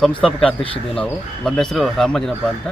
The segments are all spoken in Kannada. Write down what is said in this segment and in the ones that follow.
ಸಂಸ್ಥಾಪಕ ಅಧ್ಯಕ್ಷರಿದ್ದೀವಿ ನಾವು. ನಮ್ಮ ಹೆಸರು ರಾಮಂಜನಪ್ಪ ಅಂತ.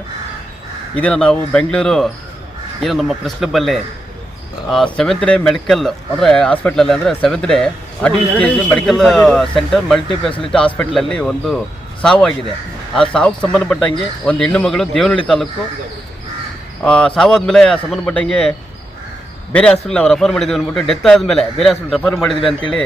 ಇದನ್ನು ನಾವು ಬೆಂಗಳೂರು ಏನು ನಮ್ಮ ಪ್ರೆಸ್ ಕ್ಲಬ್ಬಲ್ಲಿ ಸೆವೆಂತ್ ಡೇ ಮೆಡಿಕಲ್ ಅಂದರೆ ಹಾಸ್ಪಿಟ್ಲಲ್ಲಿ ಅಂದರೆ seventh day administration medical centre multi facility ಹಾಸ್ಪಿಟ್ಲಲ್ಲಿ ಒಂದು ಸಾವು ಆಗಿದೆ. ಆ ಸಾವುಗೆ ಸಂಬಂಧಪಟ್ಟಂಗೆ ಒಂದು ಹೆಣ್ಣು ಮಗಳು ದೇವನಹಳ್ಳಿ ತಾಲೂಕು. ಆ, ಸಾವಾದ್ಮೇಲೆ ಸಂಬಂಧಪಟ್ಟಂಗೆ ಬೇರೆ ಹಾಸ್ಪಿಟ್ಲ್ ನಾವು ರೆಫರ್ ಮಾಡಿದ್ವಿ ಅಂದ್ಬಿಟ್ಟು ಡೆತ್ ಆದಮೇಲೆ ಬೇರೆ ಹಾಸ್ಪಿಟ್ಲ್ ರೆಫರ್ ಮಾಡಿದ್ವಿ ಅಂತೇಳಿ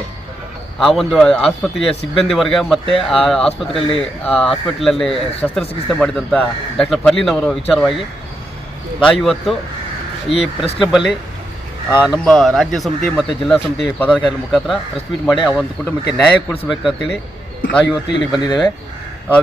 ಆ ಒಂದು ಆಸ್ಪತ್ರೆಯ ಸಿಬ್ಬಂದಿ ವರ್ಗ ಮತ್ತು ಆ ಆಸ್ಪತ್ರೆಯಲ್ಲಿ, ಆ ಹಾಸ್ಪಿಟಲಲ್ಲಿ ಶಸ್ತ್ರಚಿಕಿತ್ಸೆ ಮಾಡಿದಂಥ ಡಾಕ್ಟರ್ ಪರ್ಲಿನ್ ಅವರ ವಿಚಾರವಾಗಿ ನಾವು ಇವತ್ತು ಈ ಪ್ರೆಸ್ ಕ್ಲಬ್ಬಲ್ಲಿ ನಮ್ಮ ರಾಜ್ಯ ಸಮಿತಿ ಮತ್ತು ಜಿಲ್ಲಾ ಸಮಿತಿ ಪದಾಧಿಕಾರಿಗಳ ಮುಖಾಂತರ ಪ್ರೆಸ್ ಮೀಟ್ ಮಾಡಿ ಆ ಒಂದು ಕುಟುಂಬಕ್ಕೆ ನ್ಯಾಯ ಕೊಡಿಸ್ಬೇಕಂತೇಳಿ ನಾವು ಇವತ್ತು ಇಲ್ಲಿಗೆ ಬಂದಿದ್ದೇವೆ.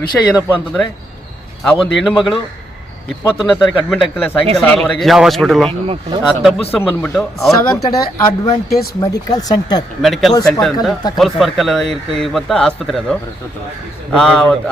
ವಿಷಯ ಏನಪ್ಪ ಅಂತಂದರೆ, ಆ ಒಂದು ಹೆಣ್ಣುಮಗಳು ಇಪ್ಪತ್ತೊಂದನೇ ತಾರೀಕು ಅಡ್ಮಿಟ್ ಆಗ್ತಿಲ್ಲ ಸಾಯಂಕಾಲ ಆರವರೆಗೆ. ಯಾವ ಹಾಸ್ಪಿಟಲ್ ತಬ್ಬಿಸ್ಕೊಂಡ್ ಬಂದ್ಬಿಟ್ಟು seventh advantage medical centre medical centre ಅಂತ. ಪೋಲ್ಸ್ ಪಾರ್ಕಲ್ ಇರುವಂತ ಆಸ್ಪತ್ರೆ ಅದು.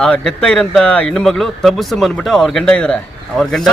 ಆ ಡೆತ್ ಆಗಿರೋಂಥ ಹೆಣ್ಣುಮಗಳು ತಬ್ಬಿಸ್ಕೊಂಡ್ ಬಂದ್ಬಿಟ್ಟು ಅವ್ರ ಗಂಡ ಇದಾರೆ. ಅವ್ರ ಗಂಡ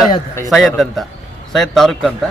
ಸೈಯದ್ ಅಂತ. ಸೈಯದ್ ತಾರೂಕ್ ಅಂತ.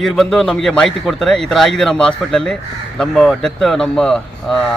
ಇವ್ರು ಬಂದು ನಮಗೆ ಮಾಹಿತಿ ಕೊಡ್ತಾರೆ. ಈ ಥರ ಆಗಿದೆ ನಮ್ಮ ಹಾಸ್ಪಿಟ್ಲಲ್ಲಿ. ನಮ್ಮ ಡೆತ್ ನಮ್ಮ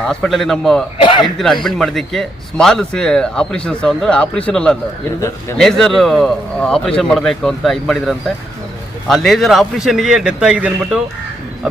ಹಾಸ್ಪಿಟ್ಲಲ್ಲಿ ನಮ್ಮ ಹೆಂಡತಿನ ಅಡ್ಮಿಟ್ ಮಾಡೋದಕ್ಕೆ ಸ್ಮಾಲ್ ಸಿ ಆಪ್ರೇಷನ್ಸ್ ಒಂದು ಆಪ್ರೇಷನ್ ಅಲ್ಲ ಅದು. ಲೇಸರ್ ಆಪ್ರೇಷನ್ ಮಾಡಬೇಕು ಅಂತ ಇದು ಮಾಡಿದ್ರಂತೆ. ಆ ಲೇಸರ್ ಆಪ್ರೇಷನ್ಗೆ ಡೆತ್ ಆಗಿದೆ ಅಂದ್ಬಿಟ್ಟು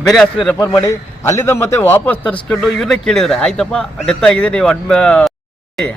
ಬೇರೆ ಹಾಸ್ಪಿಟಲ್ ರೆಫರ್ ಮಾಡಿ ಅಲ್ಲಿಂದ ಮತ್ತೆ ವಾಪಸ್ ತರಿಸ್ಕೊಂಡು ಇವ್ರನ್ನೇ ಕೇಳಿದರೆ ಆಯ್ತಪ್ಪ ಡೆತ್ ಆಗಿದೆ ನೀವು ಅಡ್ಮ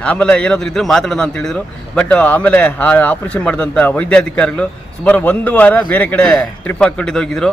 ಆಮೇಲೆ ಏನಾದರೂ ಇದ್ರೆ ಮಾತಾಡೋಣ ಅಂತ ಹೇಳಿದರು. ಬಟ್ ಆಮೇಲೆ ಆ ಆಪರೇಷನ್ ಮಾಡಿದಂಥ ವೈದ್ಯಾಧಿಕಾರಿಗಳು ಸುಮಾರು ಒಂದು ವಾರ ಬೇರೆ ಕಡೆ ಟ್ರಿಪ್ ಹಾಕ್ಕೊಂಡಿದ್ದು ಹೋಗಿದ್ರು.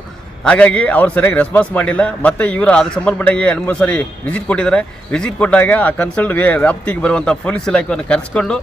ಹಾಗಾಗಿ ಅವ್ರು ಸರಿಯಾಗಿ ರೆಸ್ಪಾನ್ಸ್ ಮಾಡಿಲ್ಲ. ಮತ್ತೆ ಇವರು ಅದಕ್ಕೆ ಸಂಬಂಧಪಟ್ಟಂಗೆ ಎರಡು ಮೂರು ಸಾರಿ ವಿಸಿಟ್ ಕೊಟ್ಟಿದ್ದಾರೆ. ವಿಸಿಟ್ ಕೊಟ್ಟಾಗ ಆ ಕನ್ಸಲ್ಟ್ ವ್ಯಾಪ್ತಿಗೆ ಬರುವಂಥ ಪೊಲೀಸ್ ಇಲಾಖೆಯನ್ನು ಕರೆಸ್ಕೊಂಡು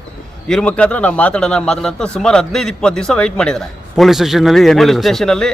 ಇವ್ರ ಮುಖಾಂತರ ನಾವು ಮಾತಾಡೋಣ ಮಾತಾಡೋಣ ಅಂತ ಸುಮಾರು ಹದಿನೈದು ಇಪ್ಪತ್ತು ದಿವಸ ವೆಯ್ಟ್ ಮಾಡಿದ್ದಾರೆ ಪೊಲೀಸ್ ಸ್ಟೇಷನಲ್ಲಿ ಏನು ಪೊಲೀಸ್ ಹೇಳಿದ್ರು ಸ್ಟೇಷನಲ್ಲಿ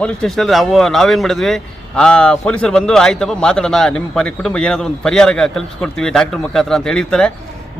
ಪೊಲೀಸ್ ಸ್ಟೇಷನಲ್ಲಿ ನಾವು ನಾವೇನು ಮಾಡಿದ್ವಿ ಆ ಪೊಲೀಸರು ಬಂದು ಆಯ್ತಪ್ಪ ಮಾತಾಡೋಣ ನಿಮ್ಮ ಪರಿ ಕುಟುಂಬ ಏನಾದರೂ ಒಂದು ಪರಿಹಾರ ಕಲ್ಪಿಸ್ಕೊಡ್ತೀವಿ ಡಾಕ್ಟರ್ ಮುಖಾಂತರ ಅಂತ ಹೇಳಿರ್ತಾರೆ.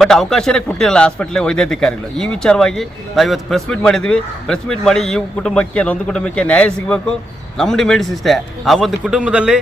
ಬಟ್ ಅವಕಾಶನೇ ಕೊಟ್ಟಿರಲ್ಲ ಹಾಸ್ಪಿಟ್ಲ್ ವೈದ್ಯಾಧಿಕಾರಿಗಳು. ಈ ವಿಚಾರವಾಗಿ ನಾವು ಇವತ್ತು ಪ್ರೆಸ್ ಮೀಟ್ ಮಾಡಿದ್ವಿ. ಪ್ರೆಸ್ ಮೀಟ್ ಮಾಡಿ ಈ ಕುಟುಂಬಕ್ಕೆ ನೊಂದು ಕುಟುಂಬಕ್ಕೆ ನ್ಯಾಯ ಸಿಗಬೇಕು. ನಮ್ಮ ಡಿಮ್ಯಾಂಡ್ಸ್ ಇಷ್ಟೇ. ಆ ಒಂದು ಕುಟುಂಬದಲ್ಲಿ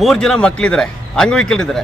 ಮೂರು ಜನ ಮಕ್ಕಳಿದ್ದಾರೆ ಅಂಗವಿಕಲರಿದ್ದಾರೆ.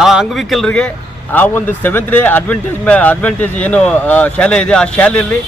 ಆ ಅಂಗವಿಕಲರಿಗೆ ಆ ಒಂದು ಸೆವೆಂತ್ ಡೇ ಅಡ್ವಾಂಟೇಜ್ ಅಡ್ವಾಂಟೇಜ್ ಏನು ಶಾಲೆ ಇದೆ, ಆ ಶಾಲೆಯಲ್ಲಿ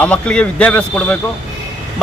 ಆ ಮಕ್ಕಳಿಗೆ ವಿದ್ಯಾಭ್ಯಾಸ ಕೊಡಬೇಕು.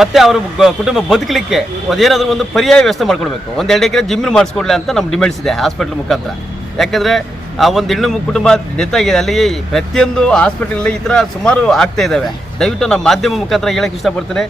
ಮತ್ತು ಅವರ ಕುಟುಂಬ ಬದುಕಲಿಕ್ಕೆ ಅದೇನಾದರೂ ಒಂದು ಪರ್ಯಾಯ ವ್ಯವಸ್ಥೆ ಮಾಡಿಕೊಡ್ಬೇಕು. ಒಂದು ಎರಡು ಎಕರೆ ಜಿಮ್ಮಿನ ಮಾಡಿಸ್ಕೊಡ್ಲಿ ಅಂತ ನಮ್ಮ ಡಿಮ್ಯಾಂಡ್ಸ್ ಇದೆ ಹಾಸ್ಪಿಟ್ಲ್ ಮುಖಾಂತರ. ಯಾಕಂದರೆ ಆ ಒಂದು ಹೆಣ್ಣು ಕುಟುಂಬ ಡೆತ್ ಆಗಿದೆ ಅಲ್ಲಿ ಪ್ರತಿಯೊಂದು ಹಾಸ್ಪಿಟ್ಲಲ್ಲಿ ಈ ಥರ ಸುಮಾರು ಆಗ್ತಾ ಇದ್ದಾವೆ ದಯವಿಟ್ಟು ನಮ್ಮ ಮಾಧ್ಯಮ ಮುಖಾಂತರ ಹೇಳೋಕ್ಕೆ ಇಷ್ಟಪಡ್ತೇನೆ.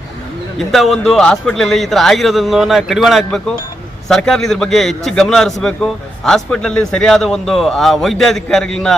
ಇಂಥ ಒಂದು ಹಾಸ್ಪಿಟ್ಲಲ್ಲಿ ಈ ಥರ ಆಗಿರೋದನ್ನು ಕಡಿವಾಣ ಹಾಕಬೇಕು. ಸರ್ಕಾರ ಇದ್ರ ಬಗ್ಗೆ ಹೆಚ್ಚು ಗಮನ ಹರಿಸಬೇಕು. ಹಾಸ್ಪಿಟ್ಲಲ್ಲಿ ಸರಿಯಾದ ಒಂದು ಆ ವೈದ್ಯಾಧಿಕಾರಿಗಳನ್ನ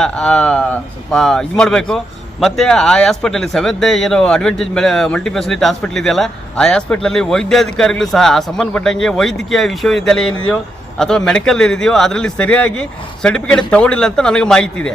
ಇದು ಮಾಡಬೇಕು. ಮತ್ತು ಆ ಹಾಸ್ಪಿಟ್ಲಲ್ಲಿ ಸೆವೆಂತ್ ಡೇ ಏನು ಅಡ್ವಾಂಟೇಜ್ ಮಲ್ಟಿ ಫೆಸಿಲಿಟಿ ಹಾಸ್ಪಿಟ್ಲ್ ಇದೆಯಲ್ಲ ಆ ಹಾಸ್ಪಿಟ್ಲಲ್ಲಿ ವೈದ್ಯಾಧಿಕಾರಿಗಳು ಸಹ ಆ ಸಂಬಂಧಪಟ್ಟಂಗೆ ವೈದ್ಯಕೀಯ ವಿಶ್ವವಿದ್ಯಾಲಯ ಏನಿದೆಯೋ ಅಥವಾ ಮೆಡಿಕಲ್ ಏನಿದೆಯೋ ಅದರಲ್ಲಿ ಸರಿಯಾಗಿ ಸರ್ಟಿಫಿಕೇಟ್ ತಗೊಂಡಿಲ್ಲ ಅಂತ ನನಗೆ ಮಾಹಿತಿ ಇದೆ.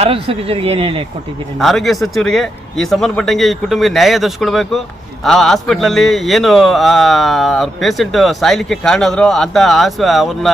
ಆರೋಗ್ಯ ಸಚಿವರಿಗೆ ಏನು ಹೇಳಿ ಕೊಟ್ಟಿದ್ದೀರಿ ಆರೋಗ್ಯ ಸಚಿವರಿಗೆ ಈ ಸಂಬಂಧಪಟ್ಟಂಗೆ ಈ ಕುಟುಂಬಕ್ಕೆ ನ್ಯಾಯ ದೊರಕಿಸ್ಕೊಡ್ಬೇಕು ಆ ಹಾಸ್ಪಿಟ್ಲಲ್ಲಿ ಏನು ಆ, ಅವ್ರ ಪೇಷಂಟ್ ಸಾಯ್ಲಿಕ್ಕೆ ಕಾರಣ ಆದರೂ ಅಂತ ಆಸ್ ಅವ್ರನ್ನ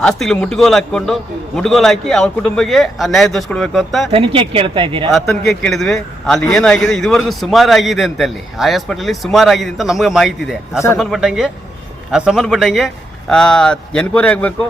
ಆಸ್ತಿಗಳು ಮುಟ್ಟುಗೋಲು ಹಾಕ್ಕೊಂಡು ಮುಟ್ಟುಗೋಲು ಹಾಕಿ ಅವ್ರ ಕುಟುಂಬಕ್ಕೆ ನ್ಯಾಯ ದೊರಕಿಸ್ಕೊಡ್ಬೇಕು ಅಂತ ತನಿಖೆ ಕೇಳ್ತಾ ಇದ್ದೀರಾ? ಆ ತನಿಖೆ ಕೇಳಿದ್ವಿ. ಅಲ್ಲಿ ಏನಾಗಿದೆ ಇದುವರೆಗೂ ಸುಮಾರಾಗಿದೆ ಅಂತ ಅಲ್ಲಿ. ಆ ಹಾಸ್ಪಿಟಲಲ್ಲಿ ಸುಮಾರಾಗಿದೆ ಅಂತ ನಮಗೆ ಮಾಹಿತಿ ಇದೆ. ಆ ಸಂಬಂಧಪಟ್ಟಂಗೆ ಆ ಸಂಬಂಧಪಟ್ಟಂಗೆ ಎನ್ಕ್ವೈರಿ ಆಗಬೇಕು.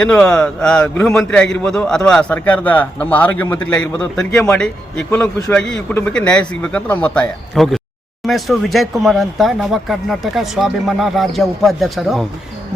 ಏನು ಆ, ಗೃಹ ಮಂತ್ರಿ ಆಗಿರ್ಬೋದು ಅಥವಾ ಸರ್ಕಾರದ ನಮ್ಮ ಆರೋಗ್ಯ ಮಂತ್ರಿಗಳಾಗಿರ್ಬೋದು ತನಿಖೆ ಮಾಡಿ ಈ ಕುಲಂಕುಷವಾಗಿ ಈ ಕುಟುಂಬಕ್ಕೆ ನ್ಯಾಯ ಸಿಗಬೇಕಂತ ನಮ್ಮ ಒತ್ತಾಯ. ಓಕೆ ನಮ್ಮ ಹೆಸರು ವಿಜಯ್ ಕುಮಾರ್ ಅಂತ ನವ ಕರ್ನಾಟಕ ಸ್ವಾಭಿಮಾನ ರಾಜ್ಯ ಉಪಾಧ್ಯಕ್ಷರು.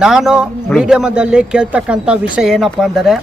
ನಾನು ಮೀಡಿಯಮದಲ್ಲಿ ಕೇಳ್ತಕ್ಕಂಥ ವಿಷಯ ಏನಪ್ಪ ಅಂದರೆ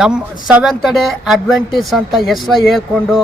ನಮ್ಮ ಸೆವೆಂತ್ ಡೇ ಅಡ್ವೆಂಟೀಸ್ ಅಂತ ಹೆಸರು ಹೇಳ್ಕೊಂಡು,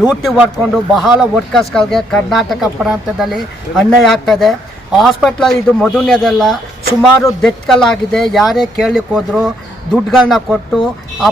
ಲೂಟಿ ಹೊಡ್ಕೊಂಡು ಬಹಳ ವರ್ಕರ್ಸ್ಗಳಿಗೆ ಕರ್ನಾಟಕ ಪ್ರಾಂತ್ಯದಲ್ಲಿ ಅನ್ಯಾಯ ಆಗ್ತದೆ ಹಾಸ್ಪಿಟ್ಲಲ್ಲಿ ಇದು ಮೊದಲನೇದಲ್ಲ, ಸುಮಾರು ದೆಟ್ಕಲಾಗಿದೆ. ಯಾರೇ ಕೇಳಲಿಕ್ಕೆ ಹೋದರೂ ದುಡ್ಡುಗಳನ್ನ ಕೊಟ್ಟು, ಆ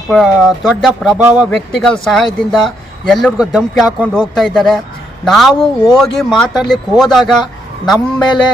ದೊಡ್ಡ ಪ್ರಭಾವ ವ್ಯಕ್ತಿಗಳ ಸಹಾಯದಿಂದ ಎಲ್ಲರಿಗೂ ಧಮಕಿ ಹಾಕ್ಕೊಂಡು ಹೋಗ್ತಾ ಇದ್ದಾರೆ. ನಾವು ಹೋಗಿ ಮಾತಾಡ್ಲಿಕ್ಕೆ ಹೋದಾಗ ನಮ್ಮ ಮೇಲೆ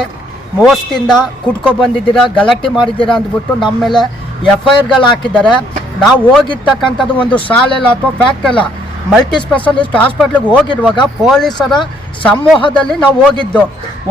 ಮೋಸದಿಂದ ಕುಟ್ಕೊ ಬಂದಿದ್ದೀರಾ, ಗಲಾಟೆ ಮಾಡಿದ್ದೀರಾ ಅಂದ್ಬಿಟ್ಟು ನಮ್ಮ ಮೇಲೆ ಎಫ್ ಐ ಆರ್ಗಳು ಹಾಕಿದ್ದಾರೆ. ನಾವು ಹೋಗಿರ್ತಕ್ಕಂಥದ್ದು ಒಂದು ಶಾಲೆಲ್ಲ ಅಥವಾ ಫ್ಯಾಕ್ಟ್ರಲ್ಲ ಮಲ್ಟಿ ಸ್ಪೆಷಲಿಸ್ಟ್ ಹಾಸ್ಪಿಟ್ಲಿಗೆ ಹೋಗಿರುವಾಗ ಪೊಲೀಸರ ಸಮೂಹದಲ್ಲಿ ನಾವು ಹೋಗಿದ್ದು.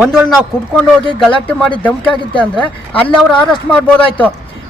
ಒಂದು ವೇಳೆ ನಾವು ಕುಟ್ಕೊಂಡು ಹೋಗಿ ಗಲಾಟೆ ಮಾಡಿ ಧಮಕಿ ಅಂದರೆ ಅಲ್ಲಿ ಅವ್ರು ಅರೆಸ್ಟ್ ಮಾಡ್ಬೋದಾಯ್ತು.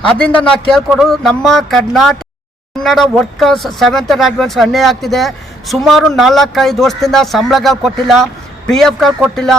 ಅದರಿಂದ ನಾವು ಕೇಳ್ಕೊಡು, ನಮ್ಮ Karnataka Kannada workers seventh advance ಅನ್ಯಾಯ ಆಗ್ತಿದೆ. ಸುಮಾರು ನಾಲ್ಕೈದು ವರ್ಷದಿಂದ ಸಂಬಳಗಳು ಕೊಟ್ಟಿಲ್ಲ ಪಿ ಎಫ್ಗಳು ಕೊಟ್ಟಿಲ್ಲ.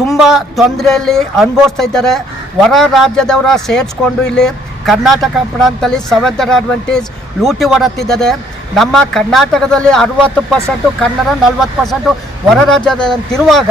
ತುಂಬ ತೊಂದರೆಯಲ್ಲಿ ಅನುಭವಿಸ್ತಾ ಇದ್ದಾರೆ. ಹೊರ ರಾಜ್ಯದವರ ಸೇರಿಸ್ಕೊಂಡು ಇಲ್ಲಿ ಕರ್ನಾಟಕ ಪ್ರಾಂತದಲ್ಲಿ ಸೆವೆಂತರ್ ಅಡ್ವಾಂಟೇಜ್ ಲೂಟಿ ಹೊರತ್ತಿದ್ದಾರೆ ನಮ್ಮ ಕರ್ನಾಟಕದಲ್ಲಿ ಅರವತ್ತು ಪರ್ಸೆಂಟು ಕನ್ನಡ ನಲ್ವತ್ತು ಪರ್ಸೆಂಟು ಹೊರ ರಾಜ್ಯದಂತಿರುವಾಗ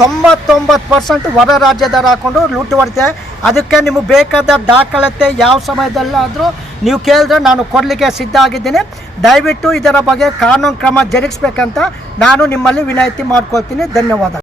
ತೊಂಬತ್ತೊಂಬತ್ತು ಪರ್ಸೆಂಟ್ ಹೊರ ರಾಜ್ಯದವ್ರು ಹಾಕೊಂಡು ಲೂಟಿ ಹೊಡಿತೆ ಅದಕ್ಕೆ ನಿಮಗೆ ಬೇಕಾದ ದಾಖಲತೆ ಯಾವ ಸಮಯದಲ್ಲಾದರೂ ನೀವು ಕೇಳಿದ್ರೆ ನಾನು ಕೊಡಲಿಕ್ಕೆ ಸಿದ್ಧ ಆಗಿದ್ದೀನಿ. ದಯವಿಟ್ಟು ಇದರ ಬಗ್ಗೆ ಕಾನೂನು ಕ್ರಮ ಜರುಗಿಸ್ಬೇಕಂತ ನಾನು ನಿಮ್ಮಲ್ಲಿ ವಿನಾಯಿತಿ ಮಾಡ್ಕೊಳ್ತೀನಿ. ಧನ್ಯವಾದ